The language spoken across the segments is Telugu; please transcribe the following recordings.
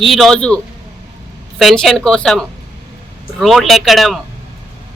ఈరోజు పెన్షన్ కోసం రోడ్లు ఎక్కడం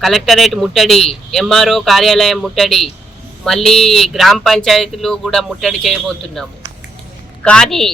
కలెక్టరేట్ ముట్టడి ఎంఆర్ఓ కార్యాలయం ముట్టడి మళ్ళీ గ్రామ పంచాయతీలు కూడా ముట్టడి చేయబోతున్నాము. కానీ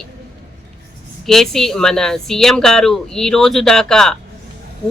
కేసీ మన సీఎం గారు ఈరోజు దాకా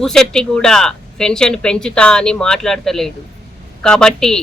ఊసెత్తి కూడా పెన్షన్ పెంచుతా అని మాట్లాడతలేడు. కాబట్టి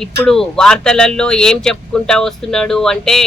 ఇప్పుడు వార్తలలో ఏం చెప్పుకుంటా వస్తున్నాడు అంటే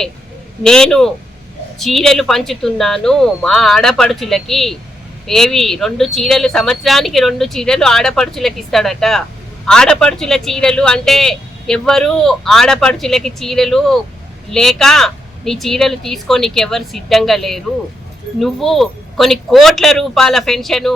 నేను చీరలు పంచుతున్నాను మా ఆడపడుచులకి. ఏవి? రెండు చీరలు సంవత్సరానికి రెండు చీరలు ఆడపడుచులకి ఇస్తాడట. ఆడపడుచుల చీరలు అంటే ఎవ్వరు ఆడపడుచులకి చీరలు లేక నీ చీరలు తీసుకోనికి ఎవరు సిద్ధంగా లేరు. నువ్వు కొన్ని కోట్ల రూపాయల పెన్షను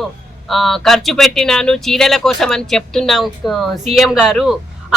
ఖర్చు పెట్టినాను చీరల కోసం అని చెప్తున్నావు సీఎం గారు.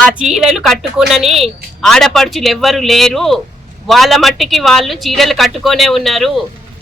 ఆ చీరలు కట్టుకునని ఆడపడుచులు ఎవ్వరు లేరు. వాళ్ళ మట్టికి వాళ్ళు చీరలు కట్టుకొనే ఉన్నారు.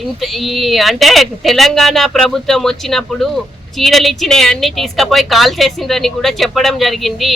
ఇంత ఈ అంటే తెలంగాణ ప్రభుత్వం వచ్చినప్పుడు చీరలు ఇచ్చినవన్నీ తీసుకుపోయి కాల్ చేసిండ్రని కూడా చెప్పడం జరిగింది.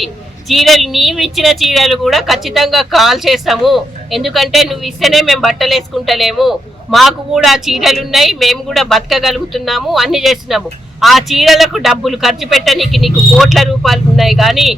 చీరలు నీవు ఇచ్చిన చీరలు కూడా ఖచ్చితంగా కాల్ చేస్తాము. ఎందుకంటే నువ్వు ఇస్తేనే మేము బట్టలు వేసుకుంటలేము. మాకు కూడా చీరలు ఉన్నాయి మేము కూడా బతకగలుగుతున్నాము అన్ని చేస్తున్నాము. ఆ చీరలకు డబ్బులు ఖర్చు పెట్టనీకి నీకు కోట్ల రూపాయలు ఉన్నాయి కానీ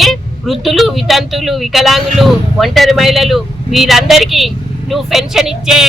ఈ వృద్ధులు వితంతులు వికలాంగులు ఒంటరి మహిళలు వీరందరికీ నువ్వు పెన్షన్ ఇచ్చే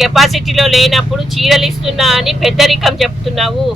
కెపాసిటీలో లేనప్పుడు చీరలు ఇస్తున్నా అని పెద్దరికం చెప్తున్నావు.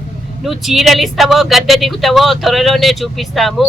నువ్వు చీరలు ఇస్తావో గద్దె దిగుతావో త్వరలోనే చూపిస్తాము.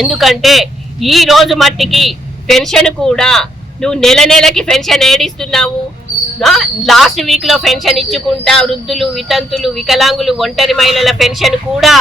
ఎందుకంటే ఈ రోజు మట్టికి పెన్షన్ కూడా నువ్వు నెల నెలకి పెన్షన్ ఏడిస్తున్నావు. లాస్ట్ వీక్లో పెన్షన్ ఇచ్చుకుంటా వృద్ధులు వితంతులు వికలాంగులు ఒంటరి మహిళల పెన్షన్ కూడా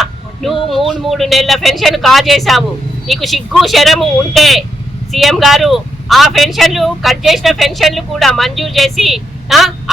నువ్వు మూడు మూడు నెలల పెన్షన్ కాజేశావు. నీకు సిగ్గు శరము ఉంటే సీఎం గారు ఆ పెన్షన్లు కట్ చేసిన పెన్షన్లు కూడా మంజూరు చేసి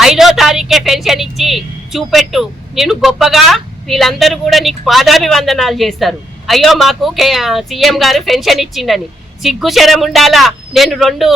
ఐదో తారీఖే పెన్షన్ ఇచ్చి చూపెట్టు. నేను గొప్పగా వీళ్ళందరూ కూడా నీకు పాదాభివందనాలు చేస్తారు. అయ్యో మాకు కే- సీఎం గారు పెన్షన్ ఇచ్చిండని. సిగ్గు శరం ఉండాలా? నేను రెండు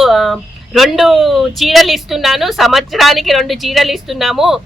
రెండు చీరలు ఇస్తున్నాను. సంవత్సరానికి రెండు చీరలు ఇస్తున్నాము.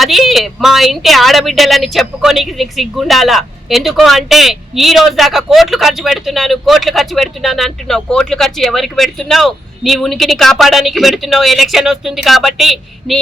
అది మా ఇంటి ఆడబిడ్డలని చెప్పుకోనికి సిగ్గుండాలా? ఎందుకు అంటే ఈ రోజు దాకా కోట్లు ఖర్చు పెడుతున్నాను కోట్లు ఖర్చు పెడుతున్నాను అంటున్నావు. కోట్లు ఖర్చు ఎవరికి పెడుతున్నావు? నీ ఉనికిని కాపాడడానికి పెడుతున్నావు. ఎలక్షన్ వస్తుంది కాబట్టి నీ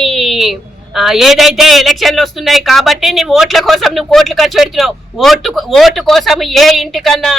ఏదైతే ఎలక్షన్లు వస్తున్నాయి కాబట్టి నీ ఓట్ల కోసం నువ్వు కోట్లు ఖర్చు పెడుతున్నావు. ఓటు ఓటు కోసం ఏ ఇంటికన్నా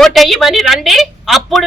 ఓటేయమని రండి. అప్పుడు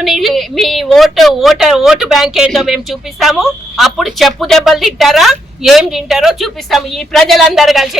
మీ ఓటు ఓటు ఓటు బ్యాంక్ ఏందో మేము చూపిస్తాము. అప్పుడు చెప్పు దెబ్బలు తింటారా? ఏం తింటారో చూపిస్తాము. ఈ ప్రజలందరూ కలిసి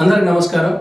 అందరికి నమస్కారం.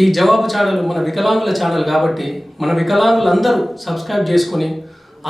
ఈ జవాబు ఛానల్ మన వికలాంగుల ఛానల్ కాబట్టి మన వికలాంగులందరూ సబ్స్క్రైబ్ చేసుకుని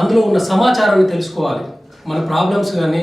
అందులో ఉన్న సమాచారాన్ని తెలుసుకోవాలి. మన ప్రాబ్లమ్స్ కానీ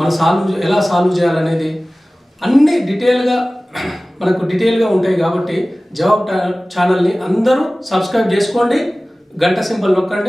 మన సాల్వ్ ఎలా సాల్వ్ చేయాలనేది అన్ని డీటెయిల్గా మనకు డీటెయిల్గా ఉంటాయి కాబట్టి జవాబ్ ఛానల్ని అందరూ సబ్స్క్రైబ్ చేసుకోండి. గంట సింబల్ నొక్కండి.